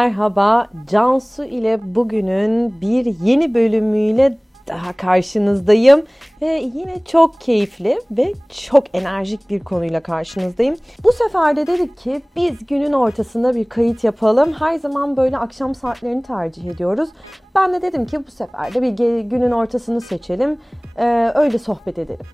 Merhaba, Cansu ile bugünün bir yeni bölümüyle daha karşınızdayım ve yine çok keyifli ve çok enerjik bir konuyla karşınızdayım. Bu sefer de dedik ki biz günün ortasında bir kayıt yapalım. Her zaman böyle akşam saatlerini tercih ediyoruz. Ben de dedim ki bu sefer de bir günün ortasını seçelim. Ee, öyle sohbet edelim.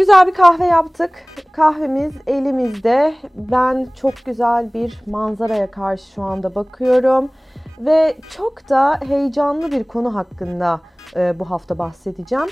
Güzel bir kahve yaptık. Kahvemiz elimizde. Ben çok güzel bir manzaraya karşı şu anda bakıyorum. Ve çok da heyecanlı bir konu hakkında e, bu hafta bahsedeceğim.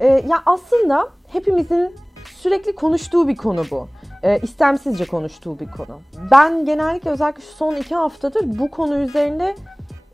E, ya aslında hepimizin sürekli konuştuğu bir konu bu. E, istemsizce konuştuğu bir konu. Ben genellikle özellikle şu son iki haftadır bu konu üzerinde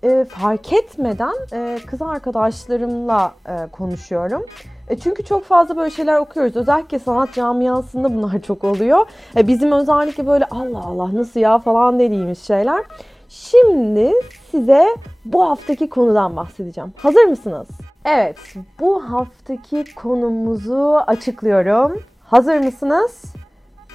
e, fark etmeden e, kız arkadaşlarımla e, konuşuyorum. E, çünkü çok fazla böyle şeyler okuyoruz. Özellikle sanat camiasında bunlar çok oluyor. E, bizim özellikle böyle Allah Allah nasıl ya falan dediğimiz şeyler. Şimdi size bu haftaki konudan bahsedeceğim. Hazır mısınız? Evet, bu haftaki konumuzu açıklıyorum. Hazır mısınız?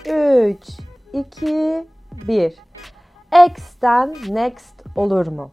3, 2, 1. X'ten next olur mu?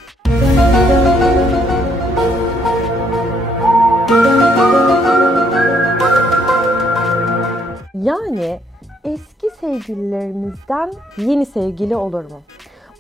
Yani eski sevgililerimizden yeni sevgili olur mu?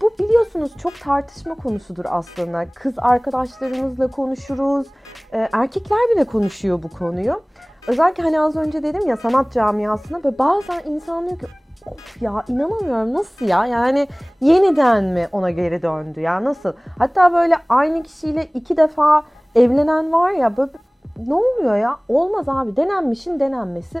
Bu biliyorsunuz çok tartışma konusudur aslında. Kız arkadaşlarımızla konuşuruz, e, erkekler bile konuşuyor bu konuyu. Özellikle hani az önce dedim ya sanat camiasına ve bazen insan diyor ki of ya inanamıyorum nasıl ya yani yeniden mi ona geri döndü ya nasıl? Hatta böyle aynı kişiyle iki defa evlenen var ya böyle ne oluyor ya? Olmaz abi. Denenmişin denenmesi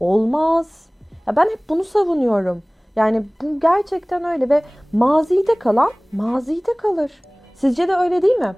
olmaz. Ya ben hep bunu savunuyorum. Yani bu gerçekten öyle ve mazide kalan mazide kalır. Sizce de öyle değil mi?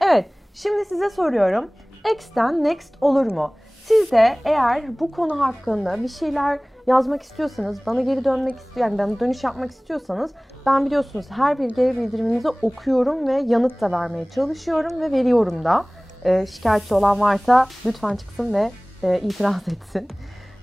Evet, şimdi size soruyorum. X'ten next olur mu? Siz de eğer bu konu hakkında bir şeyler yazmak istiyorsanız, bana geri dönmek istiyor, yani bana dönüş yapmak istiyorsanız ben biliyorsunuz her bir geri bildiriminizi okuyorum ve yanıt da vermeye çalışıyorum ve veriyorum da. E, şikayetçi olan varsa lütfen çıksın ve e, itiraz etsin.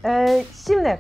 E, şimdi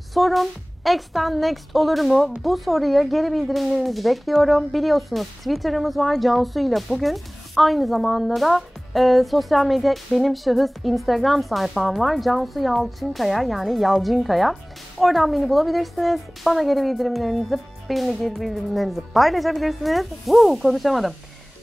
sorun X'ten next olur mu? Bu soruya geri bildirimlerinizi bekliyorum. Biliyorsunuz Twitter'ımız var Cansu ile bugün. Aynı zamanda da e, sosyal medya benim şahıs Instagram sayfam var. Cansu Yalçınkaya yani Yalçınkaya. Oradan beni bulabilirsiniz. Bana geri bildirimlerinizi, benimle geri bildirimlerinizi paylaşabilirsiniz. Woo, konuşamadım.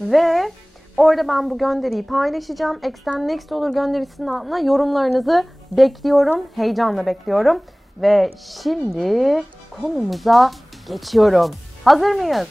Ve orada ben bu gönderiyi paylaşacağım. X'ten Next olur gönderisinin altına yorumlarınızı bekliyorum. Heyecanla bekliyorum. Ve şimdi konumuza geçiyorum. Hazır mıyız?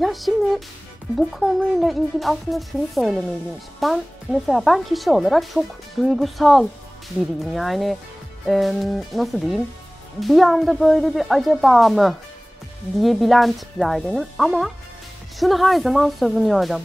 Ya şimdi bu konuyla ilgili aslında şunu söylemeliymiş. Ben mesela ben kişi olarak çok duygusal biriyim. Yani e, nasıl diyeyim? Bir anda böyle bir acaba mı diyebilen tiplerdenim. Ama şunu her zaman savunuyorum.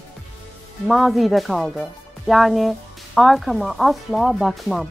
Mazide kaldı. Yani arkama asla bakmam.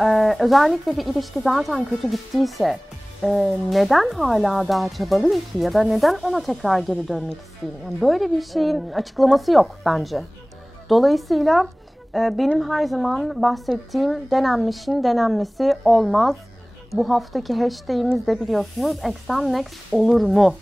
Ee, özellikle bir ilişki zaten kötü gittiyse e, neden hala daha çabalıyım ki ya da neden ona tekrar geri dönmek isteyeyim? Yani böyle bir şeyin açıklaması yok bence. Dolayısıyla e, benim her zaman bahsettiğim denenmişin denenmesi olmaz. Bu haftaki hashtagimiz de biliyorsunuz X'ten Next olur mu?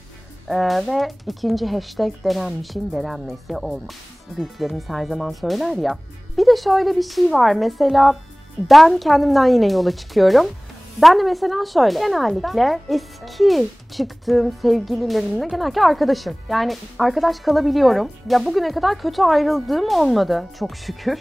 Ee, ve ikinci hashtag denenmişin denenmesi olmaz. Büyüklerimiz her zaman söyler ya. Bir de şöyle bir şey var. Mesela ben kendimden yine yola çıkıyorum. Ben de mesela şöyle, genellikle eski çıktığım sevgililerimle genellikle arkadaşım. Yani arkadaş kalabiliyorum. Ya bugüne kadar kötü ayrıldığım olmadı çok şükür.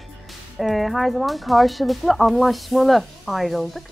Ee, her zaman karşılıklı anlaşmalı ayrıldık.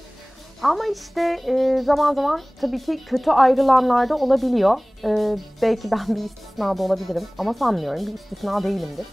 Ama işte e, zaman zaman tabii ki kötü ayrılanlar da olabiliyor. E, belki ben bir istisna da olabilirim ama sanmıyorum. Bir istisna değilimdir.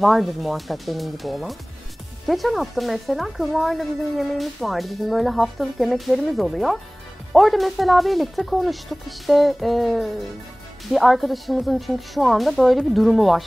Vardır muhakkak benim gibi olan. Geçen hafta mesela kızlarla bizim yemeğimiz vardı. Bizim böyle haftalık yemeklerimiz oluyor. Orada mesela birlikte konuştuk. İşte e, bir arkadaşımızın çünkü şu anda böyle bir durumu var.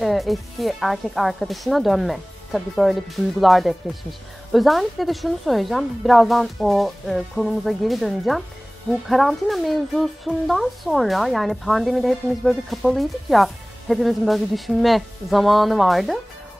E, eski erkek arkadaşına dönme. Tabii böyle bir duygular depreşmiş. Özellikle de şunu söyleyeceğim. Birazdan o e, konumuza geri döneceğim. Bu karantina mevzusundan sonra yani pandemide hepimiz böyle bir kapalıydık ya. Hepimizin böyle bir düşünme zamanı vardı.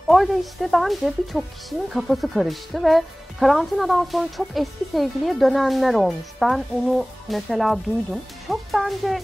Orada işte bence birçok kişinin kafası karıştı ve karantinadan sonra çok eski sevgiliye dönenler olmuş. Ben onu mesela duydum. Çok bence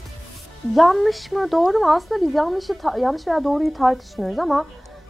yanlış mı doğru mu aslında biz yanlışı yanlış veya doğruyu tartışmıyoruz ama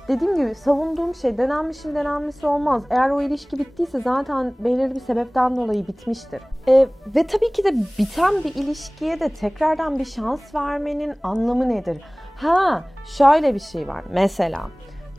dediğim gibi savunduğum şey denenmişin denenmesi olmaz. Eğer o ilişki bittiyse zaten belirli bir sebepten dolayı bitmiştir. E, ve tabii ki de biten bir ilişkiye de tekrardan bir şans vermenin anlamı nedir? Ha şöyle bir şey var mesela.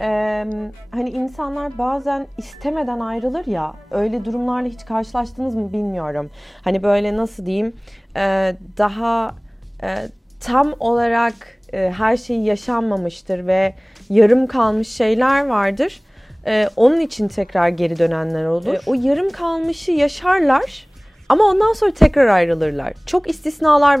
Ee, hani insanlar bazen istemeden ayrılır ya öyle durumlarla hiç karşılaştınız mı bilmiyorum. Hani böyle nasıl diyeyim e, daha e, tam olarak e, her şey yaşanmamıştır ve yarım kalmış şeyler vardır. E, onun için tekrar geri dönenler olur. E, o yarım kalmışı yaşarlar ama ondan sonra tekrar ayrılırlar. Çok istisnalar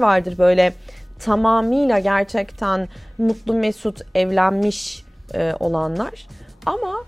vardır böyle tamamıyla gerçekten mutlu mesut evlenmiş e, olanlar. Ama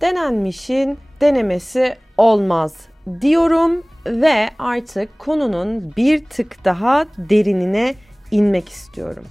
denenmişin denemesi olmaz diyorum ve artık konunun bir tık daha derinine inmek istiyorum.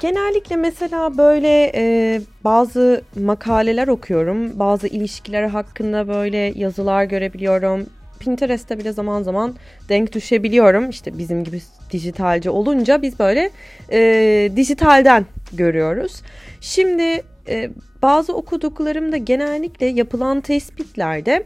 Genellikle mesela böyle e, bazı makaleler okuyorum. Bazı ilişkiler hakkında böyle yazılar görebiliyorum. Pinterest'te bile zaman zaman denk düşebiliyorum. İşte bizim gibi dijitalci olunca biz böyle e, dijitalden görüyoruz. Şimdi e, bazı okuduklarımda genellikle yapılan tespitlerde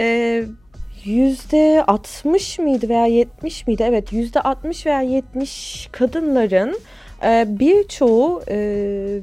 e, yüzde 60 mıydı veya 70 miydi? Evet yüzde 60 veya 70 kadınların e, birçoğu e,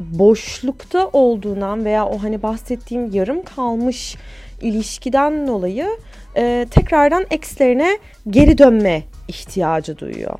boşlukta olduğundan veya o hani bahsettiğim yarım kalmış ilişkiden dolayı e, tekrardan ekslerine geri dönme ihtiyacı duyuyor.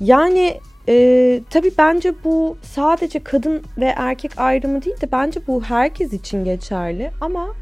Yani e, tabii bence bu sadece kadın ve erkek ayrımı değil de bence bu herkes için geçerli ama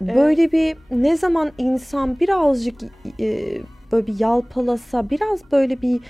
böyle bir ne zaman insan birazcık e, böyle bir yalpalasa, biraz böyle bir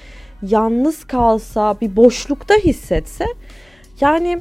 yalnız kalsa, bir boşlukta hissetse yani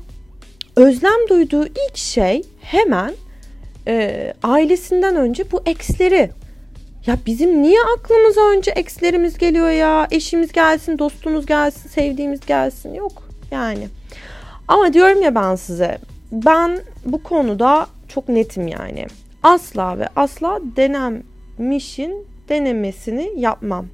özlem duyduğu ilk şey hemen e, ailesinden önce bu eksleri ya bizim niye aklımıza önce ekslerimiz geliyor ya? Eşimiz gelsin, dostumuz gelsin, sevdiğimiz gelsin. Yok yani. Ama diyorum ya ben size. Ben bu konuda çok netim yani. Asla ve asla denenmişin denemesini yapmam.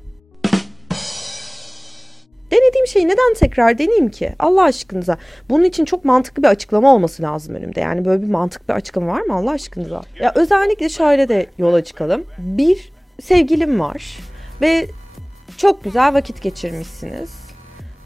Denediğim şeyi neden tekrar deneyeyim ki? Allah aşkınıza. Bunun için çok mantıklı bir açıklama olması lazım önümde. Yani böyle bir mantıklı bir açıklama var mı Allah aşkınıza? Ya özellikle şöyle de yola çıkalım. Bir sevgilim var ve çok güzel vakit geçirmişsiniz.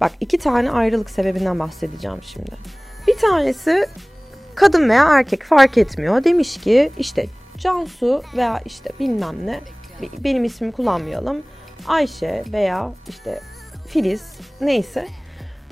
Bak iki tane ayrılık sebebinden bahsedeceğim şimdi. Bir tanesi kadın veya erkek fark etmiyor. Demiş ki işte Cansu veya işte bilmem ne benim ismimi kullanmayalım. Ayşe veya işte Filiz neyse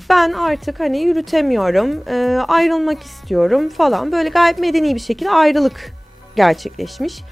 ben artık hani yürütemiyorum, e, ayrılmak istiyorum falan. Böyle gayet medeni bir şekilde ayrılık gerçekleşmiş.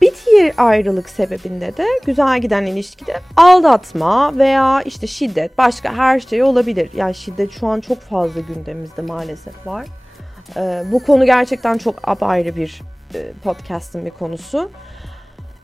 Bir diğer ayrılık sebebinde de güzel giden ilişkide aldatma veya işte şiddet başka her şey olabilir. Yani şiddet şu an çok fazla gündemimizde maalesef var. Ee, bu konu gerçekten çok apayrı bir e, podcast'ın bir konusu.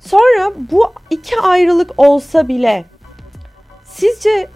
Sonra bu iki ayrılık olsa bile sizce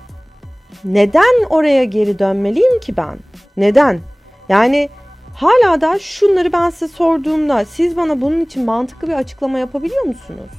neden oraya geri dönmeliyim ki ben? Neden? Yani hala da şunları ben size sorduğumda siz bana bunun için mantıklı bir açıklama yapabiliyor musunuz?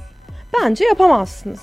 Bence yapamazsınız.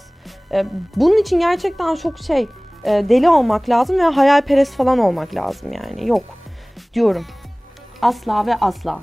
Ee, bunun için gerçekten çok şey e, deli olmak lazım ve hayalperest falan olmak lazım yani. Yok diyorum. Asla ve asla.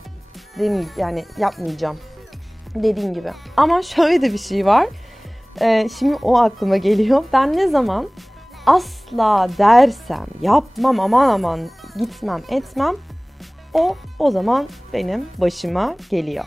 Demeyeyim yani yapmayacağım. Dediğim gibi. Ama şöyle de bir şey var. Ee, şimdi o aklıma geliyor. Ben ne zaman asla dersem, yapmam aman aman gitmem etmem o o zaman benim başıma geliyor.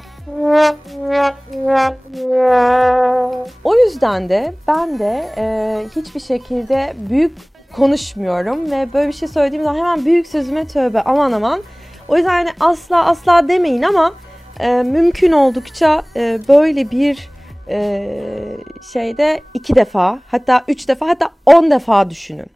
O yüzden de ben de e, hiçbir şekilde büyük konuşmuyorum ve böyle bir şey söylediğim zaman hemen büyük sözüme tövbe aman aman. O yüzden hani asla asla demeyin ama e, mümkün oldukça e, böyle bir e, şeyde iki defa hatta üç defa hatta on defa düşünün.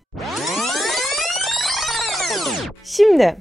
Şimdi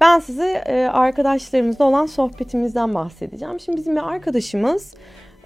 ben size e, arkadaşlarımızla olan sohbetimizden bahsedeceğim. Şimdi bizim bir arkadaşımız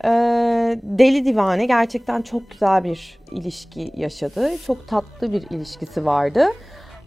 e, deli divane gerçekten çok güzel bir ilişki yaşadı. Çok tatlı bir ilişkisi vardı.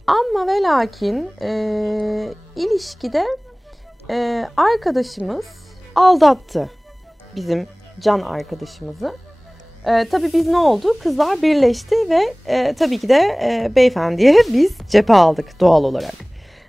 Ama ve lakin e, ilişkide e, arkadaşımız aldattı bizim can arkadaşımızı. E, tabii biz ne oldu? Kızlar birleşti ve e, tabii ki de e, beyefendiye biz cephe aldık doğal olarak.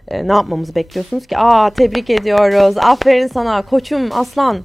E, ne yapmamızı bekliyorsunuz ki? Aa tebrik ediyoruz. Aferin sana koçum aslan.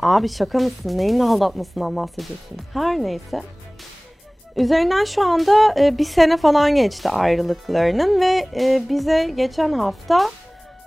Abi şaka mısın? Neyin aldatmasından bahsediyorsun? Her neyse. Üzerinden şu anda e, bir sene falan geçti ayrılıklarının ve e, bize geçen hafta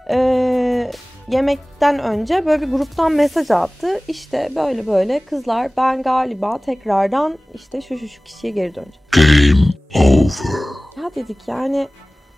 e, yemekten önce böyle bir gruptan mesaj attı. İşte böyle böyle kızlar ben galiba tekrardan işte şu şu şu kişiye geri döneceğim. Game over. Ya dedik yani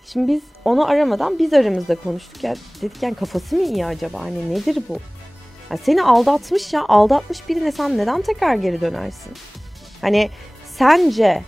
şimdi biz onu aramadan biz aramızda konuştuk ya dedik yani kafası mı iyi acaba hani nedir bu? Yani seni aldatmış ya aldatmış birine sen neden tekrar geri dönersin? Hani sence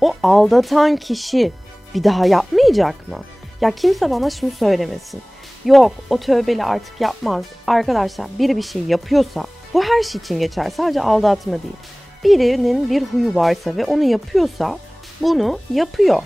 o aldatan kişi bir daha yapmayacak mı? Ya kimse bana şunu söylemesin. Yok o tövbeli artık yapmaz. Arkadaşlar biri bir şey yapıyorsa bu her şey için geçer. Sadece aldatma değil. Birinin bir huyu varsa ve onu yapıyorsa bunu yapıyor.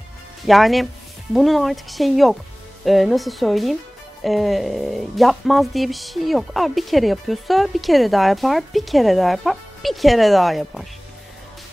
Yani bunun artık şeyi yok. Ee, nasıl söyleyeyim? Ee, yapmaz diye bir şey yok. Abi bir kere yapıyorsa bir kere daha yapar, bir kere daha yapar, bir kere daha yapar.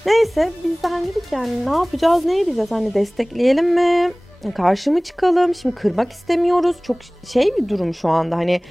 Neyse biz de hani dedik yani ne yapacağız, ne edeceğiz? Hani destekleyelim mi? Karşı mı çıkalım? Şimdi kırmak istemiyoruz. Çok şey bir durum şu anda hani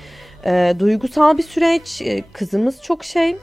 e, duygusal bir süreç. E, kızımız çok şey.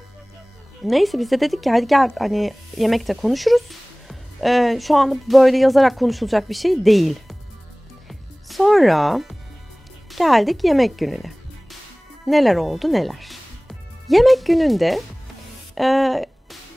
Neyse biz de dedik ki hadi gel hani yemekte konuşuruz. E, şu anda böyle yazarak konuşulacak bir şey değil. Sonra geldik yemek gününe. Neler oldu neler. Yemek gününde e,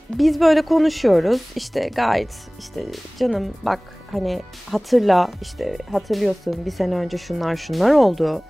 biz böyle konuşuyoruz. İşte gayet işte canım bak hani hatırla işte hatırlıyorsun bir sene önce şunlar şunlar oldu.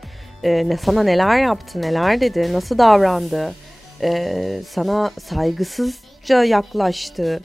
Ee, ne sana neler yaptı, neler dedi, nasıl davrandı, ee, sana saygısızca yaklaştı,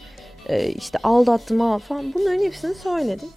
ee, işte aldattı mı falan bunların hepsini söyledik.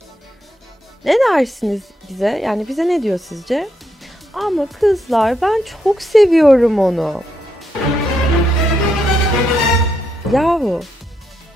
Ne dersiniz bize? Yani bize ne diyor sizce? Ama kızlar ben çok seviyorum onu. Yahu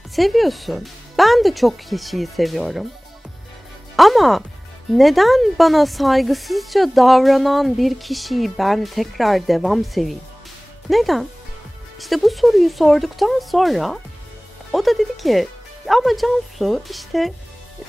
seviyorsun. Ben de çok kişiyi seviyorum. Ama neden bana saygısızca davranan bir kişiyi ben tekrar devam seveyim? Neden? İşte bu soruyu sorduktan sonra o da dedi ki ama Cansu işte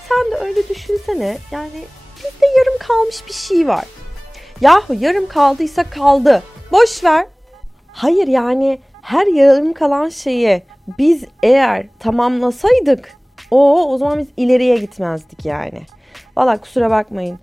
sen de öyle düşünsene yani bizde yarım kalmış bir şey var. Yahu yarım kaldıysa kaldı. Boş ver. Hayır yani her yarım kalan şeyi biz eğer tamamlasaydık o o zaman biz ileriye gitmezdik yani. Valla kusura bakmayın.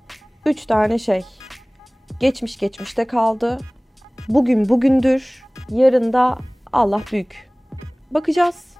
Üç tane şey. Geçmiş geçmişte kaldı. Bugün bugündür. Yarın da Allah büyük. Bakacağız.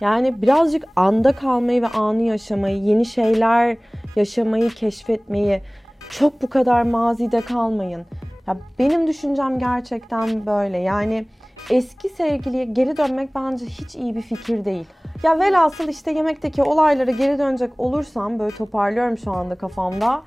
Yani birazcık anda kalmayı ve anı yaşamayı, yeni şeyler yaşamayı, keşfetmeyi, çok bu kadar mazide kalmayın. Ya benim düşüncem gerçekten böyle. Yani eski sevgiliye geri dönmek bence hiç iyi bir fikir değil. Ya velhasıl işte yemekteki olaylara geri dönecek olursam böyle toparlıyorum şu anda kafamda.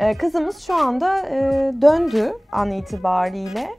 Ee, kızımız şu anda e, döndü an itibariyle.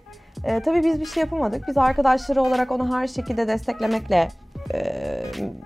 E, tabii biz bir şey yapamadık. Biz arkadaşları olarak onu her şekilde desteklemekle e,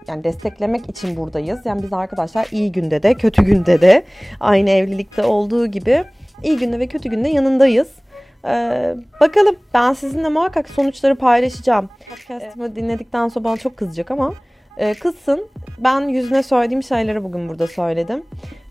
yani desteklemek için buradayız. Yani biz arkadaşlar iyi günde de kötü günde de aynı evlilikte olduğu gibi iyi günde ve kötü günde yanındayız. Ee, bakalım ben sizinle muhakkak sonuçları paylaşacağım. Podcast'ımı dinledikten sonra bana çok kızacak ama e, kızsın. Ben yüzüne söylediğim şeyleri bugün burada söyledim.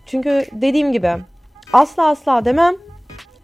Çünkü dediğim gibi asla asla demem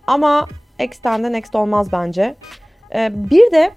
ama X'ten de next olmaz bence. Ee, bir de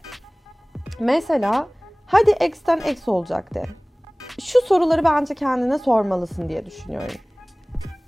mesela hadi X'ten X olacak de. Şu soruları bence kendine sormalısın diye düşünüyorum.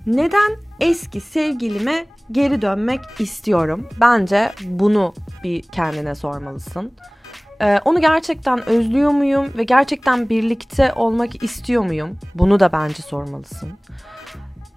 Neden eski sevgilime geri dönmek istiyorum? Bence bunu bir kendine sormalısın. Ee, onu gerçekten özlüyor muyum ve gerçekten birlikte olmak istiyor muyum? Bunu da bence sormalısın.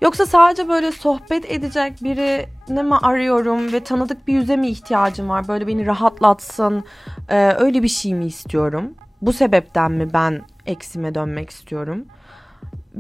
Yoksa sadece böyle sohbet edecek biri ne mi arıyorum ve tanıdık bir yüze mi ihtiyacım var? Böyle beni rahatlatsın, e, öyle bir şey mi istiyorum? Bu sebepten mi ben eksime dönmek istiyorum?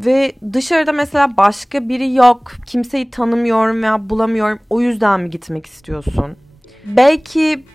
Ve dışarıda mesela başka biri yok. Kimseyi tanımıyorum veya bulamıyorum. O yüzden mi gitmek istiyorsun? Belki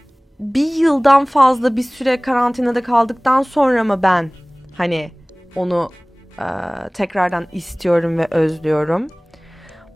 bir yıldan fazla bir süre karantinada kaldıktan sonra mı ben hani onu e, tekrardan istiyorum ve özlüyorum?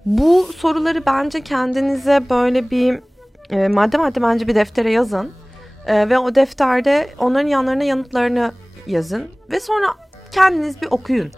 Bu soruları bence kendinize böyle bir e, madde madde bence bir deftere yazın. E, ve o defterde onların yanlarına yanıtlarını yazın. Ve sonra kendiniz bir okuyun.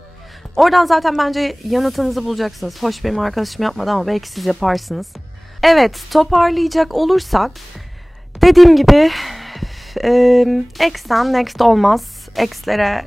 Oradan zaten bence yanıtınızı bulacaksınız. Hoş benim arkadaşım yapmadı ama belki siz yaparsınız. Evet toparlayacak olursak dediğim gibi e, X'ten next olmaz. X'lere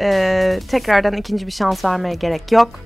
e, tekrardan ikinci bir şans vermeye gerek yok.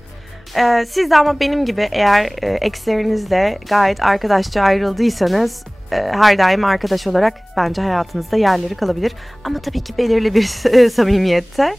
E, siz de ama benim gibi eğer e, ekslerinizle gayet arkadaşça ayrıldıysanız her daim arkadaş olarak bence hayatınızda yerleri kalabilir. Ama tabii ki belirli bir samimiyette.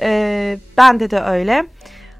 E, bende de öyle.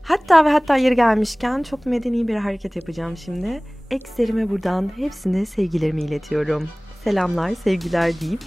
Hatta ve hatta yeri gelmişken çok medeni bir hareket yapacağım şimdi. Ekslerime buradan hepsine sevgilerimi iletiyorum. Selamlar, sevgiler deyip.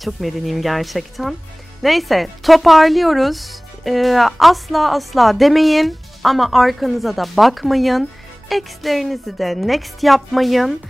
Çok medeniyim gerçekten. Neyse toparlıyoruz. Ee, asla asla demeyin ama arkanıza da bakmayın. Ex'lerinizi de next yapmayın.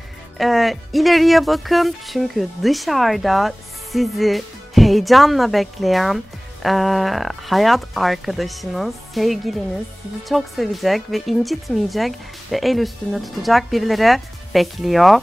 Ee, ileriye bakın çünkü dışarıda sizi heyecanla bekleyen e, hayat arkadaşınız, sevgiliniz sizi çok sevecek ve incitmeyecek ve el üstünde tutacak birileri bekliyor.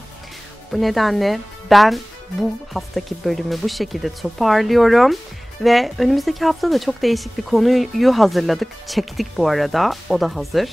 Bu nedenle ben bu haftaki bölümü bu şekilde toparlıyorum. Ve önümüzdeki hafta da çok değişik bir konuyu hazırladık. Çektik bu arada. O da hazır.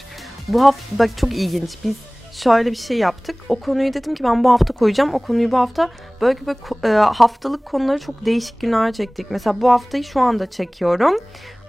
Bu hafta bak çok ilginç. Biz şöyle bir şey yaptık. O konuyu dedim ki ben bu hafta koyacağım. O konuyu bu hafta böyle böyle haftalık konuları çok değişik günler çektik. Mesela bu haftayı şu anda çekiyorum.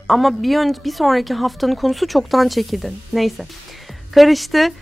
Ama bir önce bir sonraki haftanın konusu çoktan çekildi. Neyse. Karıştı.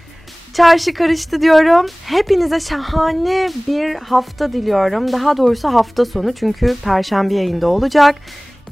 Çarşı karıştı diyorum. Hepinize şahane bir hafta diliyorum. Daha doğrusu hafta sonu çünkü perşembe yayında olacak.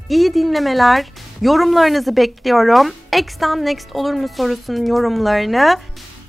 İyi dinlemeler. Yorumlarınızı bekliyorum. X'ten next olur mu sorusunun yorumlarını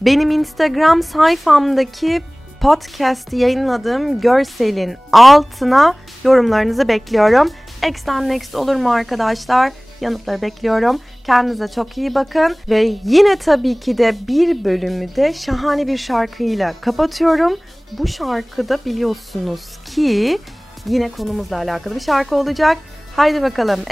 benim Instagram sayfamdaki podcast yayınladığım görselin altına yorumlarınızı bekliyorum. X'ten next olur mu arkadaşlar? Yanıtları bekliyorum. Kendinize çok iyi bakın. Ve yine tabii ki de bir bölümü de şahane bir şarkıyla kapatıyorum. Bu şarkıda biliyorsunuz ki yine konumuzla alakalı bir şarkı olacak. Haydi bakalım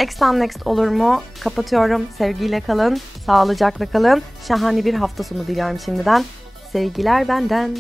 X'ten Next olur mu? Kapatıyorum. Sevgiyle kalın. Sağlıcakla kalın. Şahane bir hafta sonu diliyorum şimdiden. Sevgiler benden.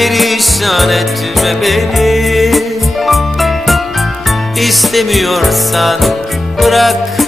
Perişan etme beni. İstemiyorsan bırak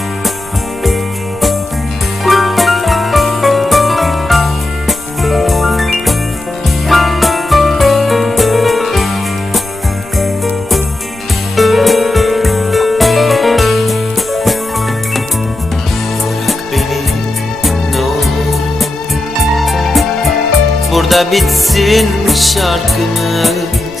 bitsin şarkımız.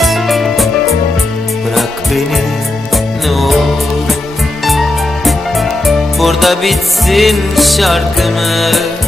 Bırak beni ne olur. Burada bitsin şarkımız.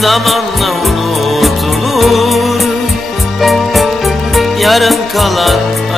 Zamanla unutulur. Yarım kalan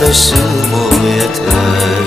arkadaşım ol yeter.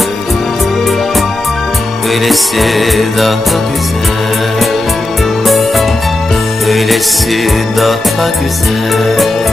Böylesi daha güzel. Böylesi daha güzel.